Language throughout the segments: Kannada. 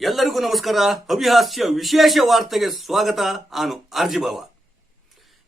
ಎಲ್ಲರಿಗೂ ನಮಸ್ಕಾರ. ಅವಿಹಾಸ್ಯ ವಿಶೇಷ ವಾರ್ತೆಗೆ ಸ್ವಾಗತ. ನಾನು ಆರ್ಜಿ ಭಾವ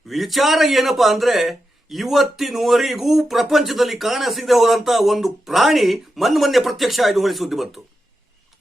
ವಿಚಾರ ಏನಪ್ಪಾ ಅಂದ್ರೆ, ಇವತ್ತಿನವರೆಗೂ ಪ್ರಪಂಚದಲ್ಲಿ ಕಾಣಸಿಗದೆ ಹೋದಂತ ಒಂದು ಪ್ರಾಣಿ ಮೊನ್ನೆ ಮೊನ್ನೆ ಪ್ರತ್ಯಕ್ಷ ಆಯ್ದು ಹೊಳಿ ಸುದ್ದಿ ಬಂತು.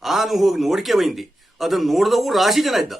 ಆನು ಹೋಗಿ ನೋಡಿಕೆ ಬೈಂದಿ ಅದನ್ನ ನೋಡಿದವು ರಾಶಿ ಜನ ಇದ್ದ.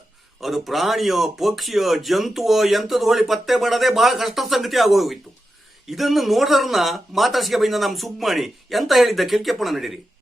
ಅದು ಪ್ರಾಣಿಯೋ, ಪಕ್ಷಿಯೋ, ಜಂತುವೋ ಎಂಥದ್ದು ಹೊಳಿ ಪತ್ತೆ ಮಾಡದೆ ಬಹಳ ಕಷ್ಟ ಸಂಗತಿ ಆಗೋಗಿತ್ತು ಇದನ್ನು ನೋಡಿದ್ರನ್ನ ಮಾತಾಡ್ಸಿಗೆ ಬೈಂದ ನಮ್ಮ ಸುಬ್ಮಾಣಿ, ಎಂತ ಹೇಳಿದ್ದ ಕೆಲ್ಕೆಪ್ಪಣ ನಡೀರಿ.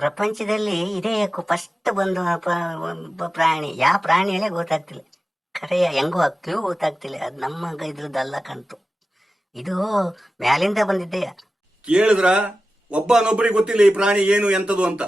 ಪ್ರಪಂಚದಲ್ಲಿ ಇದೇ ಫಸ್ಟ್ ಬಂದು ಪ್ರಾಣಿ. ಯಾವ ಪ್ರಾಣಿಯಲ್ಲೇ ಗೊತ್ತಾಗ್ತಿಲ್ಲ. ಕರೆಯ ಹೆಂಗೋ ಆಗ್ತೀವೋ ಗೊತ್ತಾಗ್ತಿಲ್ಲ. ಅದು ನಮ್ಮ ಇದ್ರದ್ದಲ್ಲ ಕಂತು. ಇದು ಮ್ಯಾಲಿಂದ ಬಂದಿದ್ದೆಯ ಕೇಳಿದ್ರ? ಒಬ್ಬನೊಬ್ಬರಿಗೆ ಗೊತ್ತಿಲ್ಲ ಈ ಪ್ರಾಣಿ ಏನು ಎಂತದು ಅಂತ.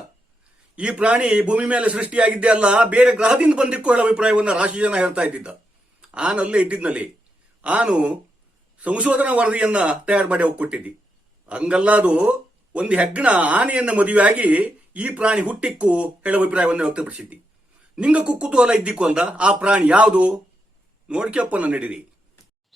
ಈ ಪ್ರಾಣಿ ಭೂಮಿ ಮೇಲೆ ಸೃಷ್ಟಿಯಾಗಿದ್ದೆ ಅಲ್ಲ, ಬೇರೆ ಗ್ರಹದಿಂದ ಬಂದಿಕ್ಕು ಹೇಳೋ ಅಭಿಪ್ರಾಯವನ್ನ ರಾಶಿ ಜನ ಹೇಳ್ತಾ ಇದ್ದಿದ್ದ. ಆನಲ್ಲೇ ಇದ್ದಿದ್ನಲ್ಲಿ ಆನು ಸಂಶೋಧನಾ ವರದಿಯನ್ನ ತಯಾರು ಮಾಡಿ ಹೋಗಿ ಕೊಟ್ಟಿದ್ದಿ ಹಂಗಲ್ಲ ಅದು, ಒಂದು ಹೆಗ್ಗಣ ಆನೆಯನ್ನ ಮದುವೆಯಾಗಿ ಈ ಪ್ರಾಣಿ ಹುಟ್ಟಿಕ್ಕು ಹೇಳುವ ಅಭಿಪ್ರಾಯವನ್ನು ವ್ಯಕ್ತಪಡಿಸಿದ್ದಿ. ನಿಂಗ ಕುಕ್ಕುತೂಹಲ ಇದ್ದಿಕ್ಕು ಅಂದ, ಆ ಪ್ರಾಣಿ ಯಾವುದು? ನೋಡ್ಕೊಪ್ಪನ ನಡೀರಿ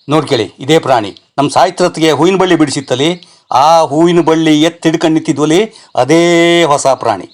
ನೋಡ್ಕೇಳಿ ಇದೇ ಪ್ರಾಣಿ. ನಮ್ಮ ಸಾಹಿತ್ಯತ್ಗೆ ಹೂವಿನ ಬಳ್ಳಿ ಬಿಡಿಸಿತ್ತಲಿ ಆ ಹೂವಿನ ಬಳ್ಳಿ ಎತ್ತಿಡ್ಕೊಂಡು ನಿಂತಿದ್ವಲಿ ಅದೇ ಹೊಸ ಪ್ರಾಣಿ.